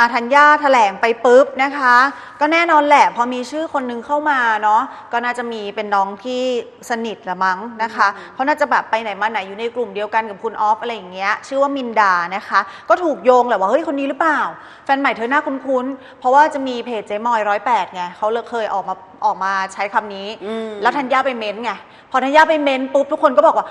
อาธัญญาแถลงไปปุ๊บนะคะ ก็แน่นอนแหละ พอมีชื่อคนนึงเข้ามาเนาะก็น่าจะมีเป็นน้องที่สนิทละมั้งนะคะเพราะน่าจะแบบไปไหนมาไหนอยู่ในกลุ่มเดียวกันกับคุณออฟอะไรอย่างเงี้ยชื่อว่ามินดานะคะ ก็ถูกโยงแหละว่าเฮ้ยคนนี้หรือเปล่า แฟนใหม่เธอหน้าคุ้นๆเพราะว่าจะมีเพจเจ๊มอยร้อยแปดไงเขาเลยเคยออกมาออกมาใช้คำนี้อืมแล้วธัญญาไปเม้นต์ไงพอธัญญาไปเม้นต์ปุ๊บทุกคนก็บอกว่า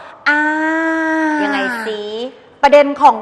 อ่ายัยังไงสิ ประเด็นของ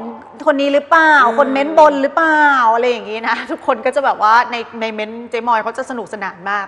คนนี้หรือเปล่าอืมคนเม้นบนหรือเปล่าอะไรอย่างนี้นะ ทุกคนก็จะแบบว่าในในเม้นเจมอยเขาจะสนุกสนานมาก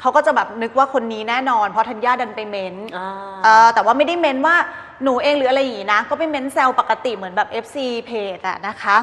เขาก็จะแบบนึกว่าคนนี้แน่นอน เพราะธัญญาดันไปเม้นอ่าเออแต่ว่าไม่ได้เม้นว่าหนูเองหรืออะไรอย่างนี้นะ ก็ไปเม้นแซวปกติเหมือนแบบ FC เพจอะนะคะ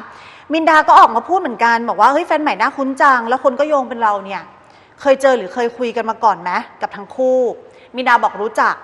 มินดาก็ออกมาพูดเหมือนกัน บอกว่าเฮ้ยแฟนใหม่น่าคุ้นจัง แล้วคนก็โยงเป็นเราเนี่ย เคยเจอหรือเคยคุยกันมาก่อนไหมกับทั้งคู่ มินดาบอกรู้จัก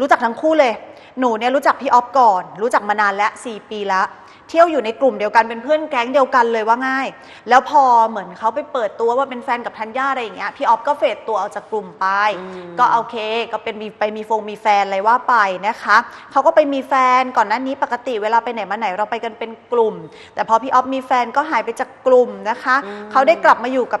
รู้จักทั้งคู่เลย หนูเนี่ยรู้จักพี่ออฟก่อน รู้จักมานานแล้ว4ปีแล้ว เที่ยวอยู่ในกลุ่มเดียวกันเป็นเพื่อนแก๊งเดียวกันเลยว่าง่าย แล้วพอเหมือนเขาไปเปิดตัวว่าเป็นแฟนกับธัญญาอะไรอย่างเงี้ยพี่ออฟก็เฟดตัวออกจากกลุ่มไปอืมก็โอเคก็เป็นมีไปมีฟงมีแฟนอะไรว่าไปนะคะเขาก็ไปมีแฟนก่อนหน้านี้ปกติเวลาไปไหนมาไหนเราไปกันเป็นกลุ่ม แต่พอพี่ออฟมีแฟนก็หายไปจากกลุ่มนะคะเขาได้กลับมาอยู่กับ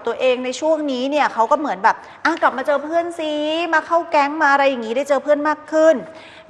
ตัวเองในช่วงนี้เนี่ยเขาก็เหมือนแบบอะกลับมาเจอเพื่อนซีมาเข้าแก๊งมาอะไรอย่างนี้ได้เจอเพื่อนมากขึ้น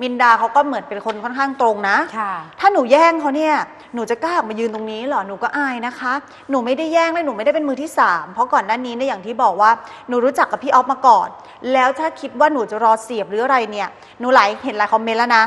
มินดาเขาก็เหมือนเป็นคนค่อนข้างตรงนะ ค่ะ ถ้าหนูแย่งเขาเนี่ย หนูจะกล้าออกมายืนตรงนี้เหรอ หนูก็อายนะคะ หนูไม่ได้แย่งและหนูไม่ได้เป็นมือที่สามเพราะก่อนหน้านี้เนี่ยอย่างที่บอกว่า หนูรู้จักกับพี่ออฟมาก่อน แล้วถ้าคิดว่าหนูจะรอเสียบหรืออะไรเนี่ย หนูไหลายเห็นหลายคอมเมนต์แล้วนะ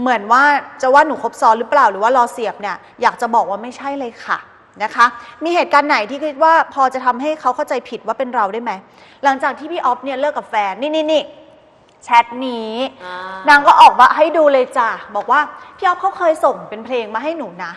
เหมือนว่าจะว่าหนูครบซ้อนหรือเปล่า หรือว่ารอเสียบเนี่ย อยากจะบอกว่าไม่ใช่เลยค่ะนะคะ มีเหตุการณ์ไหนที่คิดว่าพอจะทำให้เขาเข้าใจผิดว่าเป็นเราได้ไหม หลังจากที่พี่ออฟเนี่ยเลิกกับแฟน นี่นี่นี่ แชทนี้ อ่านนางก็ออกมาให้ดูเลยจ้ะบอกว่าพี่อ๊อฟเขาเคยส่งเป็นเพลงมาให้หนูนะ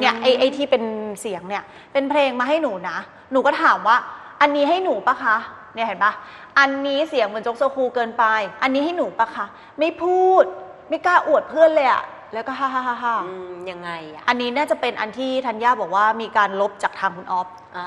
เนี่ยไอไอที่เป็นเสียงเนี่ยเป็นเพลงมาให้หนูนะ หนูก็ถามว่า อันนี้ให้หนูปะคะเนี่ยเห็นปะอันนี้เสียงเหมือนโจ๊กโซคูเกินไป อันนี้ให้หนูปะคะไม่พูดไม่กล้าอวดเพื่อนเลยอะแล้วก็ฮ่าฮ่าฮ่าฮ่าอืมยังไงอะอันนี้น่าจะเป็นอันที่ธัญญาบอกว่ามีการลบจากทางคุณออฟ อ่า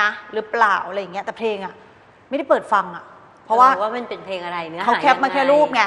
นะหรือเปล่าอะไรอย่างเงี้ยแต่เพลงอะไม่ได้เปิดฟังอะ เพราะว่าออว่ามันเป็นเพลงอะไรเนื้อหเขาแคปมาแค่ยังงรูปไง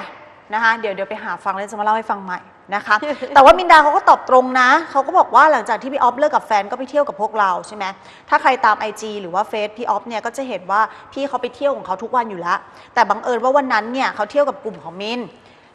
นะคะเดี๋ยวเดี๋ยวไปหาฟังแล้วจะมาเล่าให้ฟังใหม่นะคะแต่ว่ามินดาเขาก็ตอบตรงนะ เขาก็บอกว่าหลังจากที่พี่ออฟเลิกกับแฟนก็ไปเที่ยวกับพวกเราใช่ไหมถ้าใครตาม IG หรือว่าเฟซพี่ออฟเนี่ยก็จะเห็นว่าพี่เขาไปเที่ยวของเขาทุกวันอยู่แล้ว แต่บังเอิญว่าวันนั้นเนี่ยเขาเที่ยวกับกลุ่มของมิน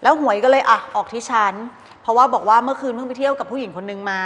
แล้วหวยก็เลยอะออกที่ฉันเพ ราะว่าบอกว่าเมื่อคืนเพิ่งไปเที่ยวกับผู้หญิงคนนึงมา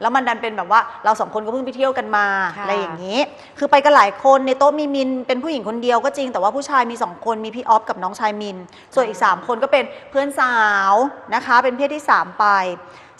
แล้วมันดันเป็นแบบว่าเราสองคนก็เพิ่งไปเที่ยวกันมาค่ะ อะไรอย่างนี้ คือไปกันหลายคนในโต๊ะมีมินเป็นผู้หญิงคนเดียวก็จริงแต่ว่าผู้ชายมีสองคนมีพี่ออฟกับน้องชายมิน ส่วนอีก3คนก็เป็นเพื่อนสาวนะคะ เป็นเพศที่3ไป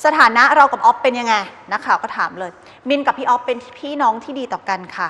สถานะเรากับออฟเป็นยังไงนักข่าวก็ถามเลย มินกับพี่ออฟเป็นพี่น้องที่ดีต่อกันค่ะ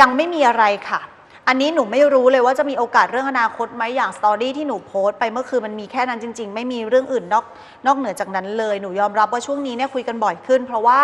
ยังไม่มีอะไรค่ะ อันนี้หนูไม่รู้เลยว่าจะมีโอกาสเรื่องอนาคตไหมอย่างสตอรี่ที่หนูโพสต์ไปเมื่อคืนมันมีแค่นั้นจริง ๆ ไม่มีเรื่องอื่นนอกนอกเหนือจากนั้นเลยหนูยอมรับว่าช่วงนี้เนี่ยคุยกันบ่อยขึ้น เพราะว่า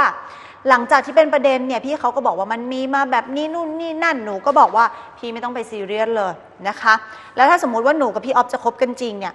หลังจากที่เป็นประเด็นเนี่ยพี่เขาก็บอกว่ามันมีมาแบบนี้นู่นนี่นั่นหนูก็บอกว่าพี่ไม่ต้องไปซีเรียสเลยนะคะ แล้วถ้าสมมุติว่าหนูกับพี่ออฟจะคบกันจริงเนี่ย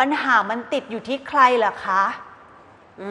ปัญหามันติดอยู่ที่ใครเหรอคะอื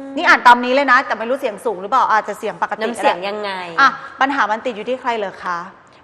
มนี่อ่านตามนี้เลยนะ แต่ไม่รู้เสียงสูงหรือเปล่าอาจจะเสียงปกติน้ำเสียงก็ได้ยังไงอะปัญหามันติดอยู่ที่ใครเหรอคะ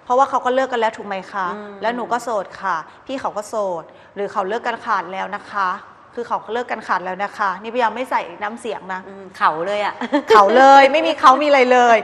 เพราะว่าเขาก็เลิกกันแล้วถูกไหมคะอืมแล้วหนูก็โสดค่ะ พี่เขาก็โสด หรือเขาเลิกกันขาดแล้วนะคะ คือเขาเลิกกันขาดแล้วนะคะ นี่พยายามไม่ใส่น้ำเสียงนะอืมเขาเลยอะ เขาเลยไม่มีเขามีอะไรเลย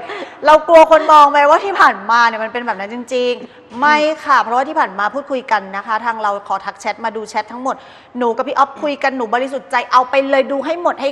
เรากลัวคนมองไปว่าที่ผ่านมาเนี่ยมันเป็นแบบนั้นจริง ๆ ไม่ค่ะ เพราะว่าที่ผ่านมาพูดคุยกันนะคะ ทางเราขอทักแชทมาดูแชททั้งหมดหนูกับพี่ออฟคุยกันหนูบริสุทธิ์ใจเอาไปเลยดูให้หมดให้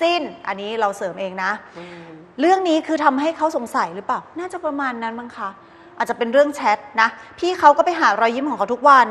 สิ้น อันนี้เราเสริมเองนะอืมเรื่องนี้คือทำให้เขาสงสัยหรือเปล่า น่าจะประมาณนั้นมั้งคะ อาจจะเป็นเรื่องแชทนะ พี่เขาก็ไปหารอยยิ้มของเขาทุกวัน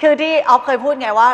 คือที่ออฟเคยพูดไงว่า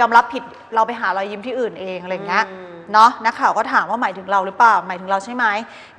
ยอมรับผิดเราไปหารอยยิ้มที่อื่นเองอะไรอย่างเงี้ยอืมเนาะนักข่าวก็ถามว่าหมายถึงเราหรือเปล่า หมายถึงเราใช่ไหม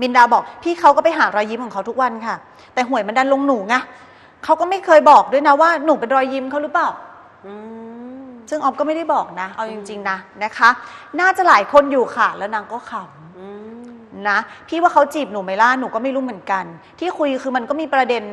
มินดาบอก พี่เขาก็ไปหารอยยิ้มของเขาทุกวันค่ะ แต่หวยมันดันลงหนูไงเขาก็ไม่เคยบอกด้วยนะว่าหนูเป็นรอยยิ้มเขาหรือเปล่าอืมซึ่งออฟก็ไม่ได้บอกนะ เอาจริง ๆ นะนะคะ น่าจะหลายคนอยู่ค่ะ แล้วนางก็ขำอืม นะ พี่ว่าเขาจีบหนูไหมล่ะหนูก็ไม่รู้เหมือนกัน ที่คุยคือมันก็มีประเด็น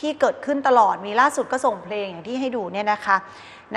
ที่เกิดขึ้นตลอดมีล่าสุดก็ส่งเพลงอย่างที่ให้ดูเนี่ยนะคะ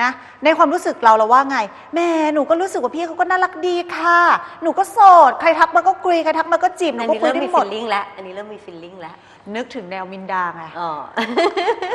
นะในความรู้สึกเราเราว่าไงแม่หนูก็รู้สึกว่าพี่เขาก็น่ารักดีค่ะ หนูก็โสดใครทักมาก็คุยใครทักมาก็จีบหนูอันก็นี้คุยเริ่มได้มีหมฟิด ลลิ่งแล้ว อันนี้เริ่มมีฟิลลิ่งแล้ว นึกถึงแนวมินดาไง อ๋อ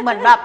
เหมือนแบบ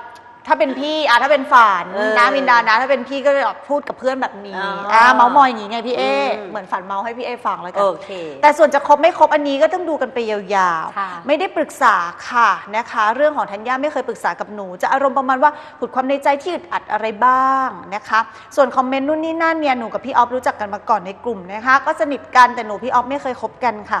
ถ้าเป็นพี่อะถ้าเป็นฝันเออนะมินดานะ ถ้าเป็นพี่ก็จะแบบพูดกับเพื่อนแบบนี้อ๋ออ่อ่าเมาส์มอยอย่างงี้ไงพี่เออืม เหมือนฝันเมาส์ให้พี่เอฟังแล้วกัโอเค แต่ส่วนจะครบไม่ครบอันนี้ก็ต้องดูกันไปยาวค่ะ ๆ ไม่ได้ปรึกษาค่ะนะคะ เรื่องของธัญญาไม่เคยปรึกษากับหนู จะอารมณ์ประมาณว่าขุดความในใจที่อึดอัดอะไรบ้างนะคะ ส่วนคอมเมนต์นู่นนี่นั่นเนี่ยหนูกับพี่ออฟรู้จักกันมาก่อนในกลุ่มนะคะ ก็สนิทกันแต่หนูพี่ออฟไม่เคยคบกันค่ะ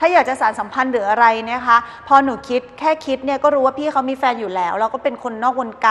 ถ้าอยากจะสารสัมพันธ์หรืออะไรนะคะ พอหนูคิดแค่คิดเนี่ยก็รู้ว่าพี่เขามีแฟนอยู่แล้วแล้วก็เป็นคนนอกวงการ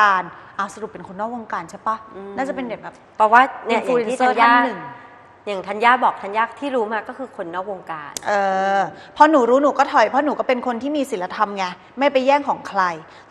อ่าสรุปเป็นคนนอกวงการใช่ปะอืมน่าจะเป็นเด็กแบบเพราะว่าอิเนี่ยนอฟลูย่างเอนที่เซอธัญร์ท่าญานหนึ่งอย่างธัญญาบอกธัญญาที่รู้มาก็คือคนนอกวงการ เออพอหนูรู้หนูก็ถอยเพราะหนูก็เป็นคนที่มีศีลธรรมไงไม่ไปแย่งของใคร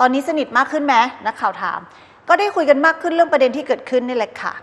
ตอนนี้สนิทมากขึ้นไหมนักข่าวถาม ก็ได้คุยกันมากขึ้นเรื่องประเด็นที่เกิดขึ้นนี่แหละค่ะ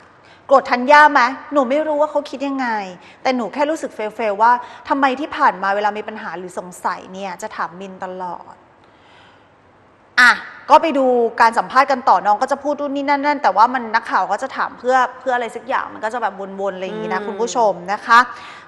โกรธทัญญาไหมหนูไม่รู้ว่าเขาคิดยังไง แต่หนูแค่รู้สึกเฟลๆว่าทำไมที่ผ่านมาเวลามีปัญหาหรือสงสัยเนี่ยจะถามมินตลอด อะก็ไปดูการสัมภาษณ์กันต่อน้องก็จะพูดนู่นนี่นั่นนั่นแต่ว่ามันนักข่าวก็จะถามเพื่อเพื่ออะไรสักอย่างมันก็จะแบบวนๆอะไรอย่างนี้นะอืม คุณผู้ชมนะคะ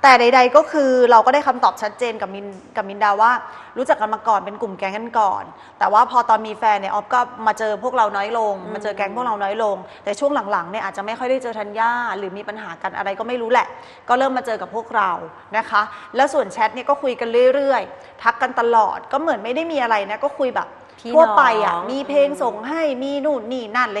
แต่ใด ๆก็คือเราก็ได้คำตอบชัดเจนกับมินกับมินดาว่า รู้จักกันมาก่อนเป็นกลุ่มแก๊งกันก่อน แต่ว่าพอตอนมีแฟนเนี่ยออฟก็มาเจอพวกเราน้อยลง มาเจอแก๊งพวกเราน้อยลง แต่ช่วงหลังๆเนี่ยอาจจะไม่ค่อยได้เจอธัญญาหรือมีปัญหากันอะไรก็ไม่รู้แหละ ก็เริ่มมาเจอกับพวกเรานะคะ แล้วส่วนแชทเนี่ยก็คุยกันเรื่อยๆ ทักกันตลอดก็เหมือนไม่ได้มีอะไรนะก็คุยแบบพี่ทั่วไปอะน้องมีเพลงส่งให้มีนู่นนี่นั่นอะไร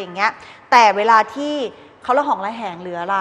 อย่างเงี้ย แต่เวลาที่เขาละหองละแหงหรืออะไร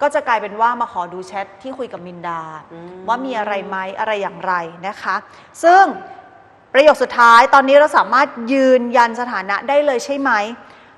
ก็จะกลายเป็นว่ามาขอดูแชทที่คุยกับมินดาอืมว่ามีอะไรไหมอะไรอย่างไรนะคะ ซึ่งประโยคสุดท้ายตอนนี้เราสามารถยืนยันสถานะได้เลยใช่ไหม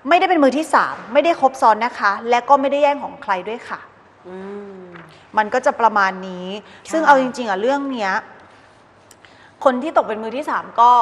ไม่ได้เป็นมือที่สามไม่ได้ครบซ้อนนะคะ และก็ไม่ได้แย่งของใครด้วยค่ะอืมมันก็จะประมาณนี้ค่ะซึ่งเอาจริง ๆอะเรื่องเนี้ย คนที่ตกเป็นมือที่สามก็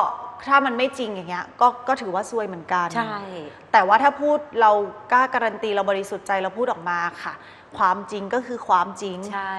ถ้ามันไม่จริงอย่างเงี้ยก็ก็ถือว่าซวยเหมือนกันใช่แต่ว่าถ้าพูดเรากล้าการันตีเราบริสุทธิ์ใจเราพูดออกมาค่ะ ความจริงก็คือความจริงใช่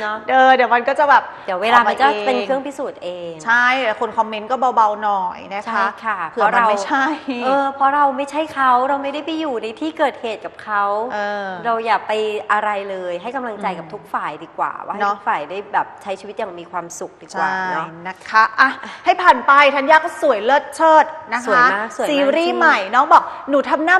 เนาะเออเดี๋ยวมันก็จะแบบเดี๋ยวเวลามันจะออกาเป็นเครื่องพิสูจน์เอง ใช่แต่คนคอมเมนต์ก็เบาๆหน่อยนะใช่คะค่ะเผื่อมันไม่ใช่เออเพราะเราไม่ใช่เขาเราไม่ได้ไปอยู่ในที่เกิดเหตุกับเขาเออเราอย่าไปอะไรเลยให้กำลังใจกับอืมทุกฝ่ายดีกว่า ว่าให้เนอะทุกฝ่ายได้แบบใช้ชีวิตอย่างมีความสุขดีกว่าใช่เนาะนะคะอะให้ผ่านไปธัญญาก็สวยเลิศเชิดนะคะสวยมากสวยมากซีรีจริส์งใหม่น้องบอก หนูทำหน้า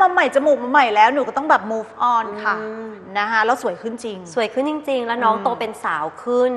มาใหม่จมูกมาใหม่แล้วหนูก็ต้องแบบ move on ค่ะอืม นะคะแล้วสวยขึ้นจริง สวยขึ้นจริง ๆ แล้วน้องอืม โตเป็นสาวขึ้น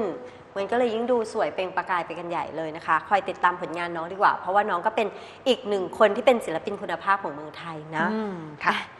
มันก็เลยยิ่งดูสวยเปล่งประกายไปกันใหญ่เลยนะคะ คอยติดตามผลงานน้องดีกว่า เพราะว่าน้องก็เป็นอีกหนึ่งคนที่เป็นศิลปินคุณภาพของเมืองไทยนะ อืมค่ะ